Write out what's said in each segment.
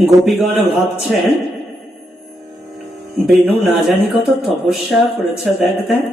গোপীগণ ভাবছেন, বেনু না জানি কত তপস্যা করেছে, দেখ দেখ।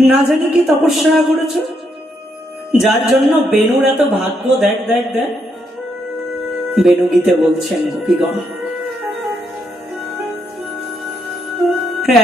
না জানি কি তপস্যা করেছে। যার জন্য বেনুর এত ভাগ্য, দেখ দেখ দেখ। বেনু গীতে বলছেন, গোপীগণ,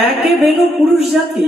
একে বেনু পুরুষ জাতি,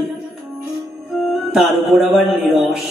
তার উপর আবার নিরস।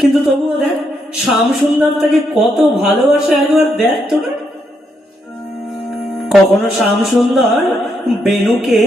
কিন্তু তবুও দেখ শ্যাম সুন্দর তাকে কত ভালোবাসে একবার দেখ তোরা কখনো শ্যাম সুন্দর বেনুকে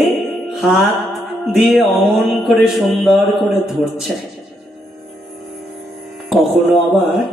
হাত দিয়ে অমন করে সুন্দর করে ধরছে। কখনো আবার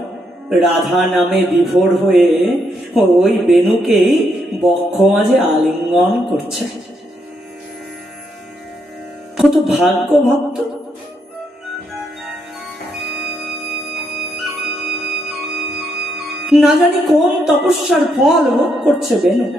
রাধা নামে বিভোর হয়ে ওই বেনুকেই বক্ষ মাঝে আলিঙ্গন করছে। কত ভাগ্য ভক্ত না জানি কোন তপস্যার ফল ভোগ করছে বেনু।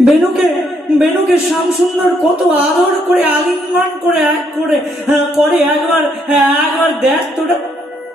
বেনুকে বেনুকে শ্যাম সুন্দর কত আদর করে আলিঙ্গন করে করে হ্যাঁ, করে একবার হ্যাঁ, একবার দেখ তোরা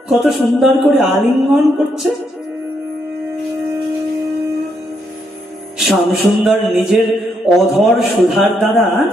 কত সুন্দর করে আলিঙ্গন করছে। শ্যাম সুন্দর নিজের অধর সুধার দ্বারা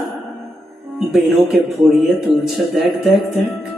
বেনুকে ভরিয়ে তুলছে। দেখ দেখ দেখ।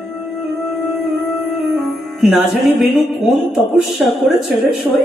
না জানি বেনু কোন তপস্যা করেছে রে সই।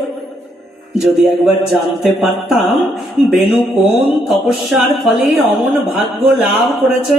যদি একবার জানতে পারতাম বেনু কোন তপস্যার ফলে অমন ভাগ্য লাভ করেছে,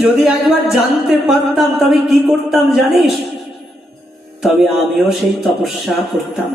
যদি একবার জানতে পারতাম তবে কি করতাম জানিস? তবে আমিও সেই তপস্যা করতাম,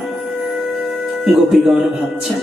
গোপীগণ ভাবছেন।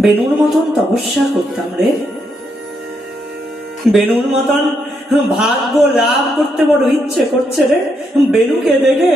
বেনুর মতন তপস্যা করতাম রে। বেনুর মতন ভাগ্য লাভ করতে বড় ইচ্ছে করছে রে। বেনুকে দেখে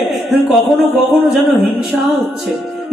কখনো কখনো যেন হিংসা হচ্ছে।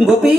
গোপী,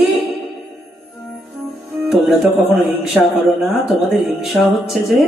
তোমরা তো কখনো হিংসা করো না, তোমাদের হিংসা হচ্ছে যে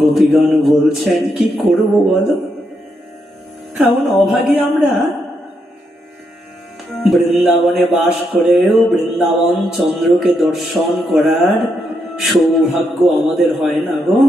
গোপীগণ বলছেন, কি করব বলো? এমন অভাগী আমরা বৃন্দাবনে বাস করেও বৃন্দাবন চন্দ্রকে দর্শন করার সৌভাগ্য আমাদের হয় না গো।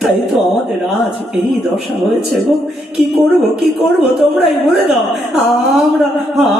তাই তো আমাদের আজ এই দশা হয়েছে গো। কি করব কি করব তোমরাই বলে দাও। আমরা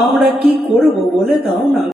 আমরা কি করব বলে দাও না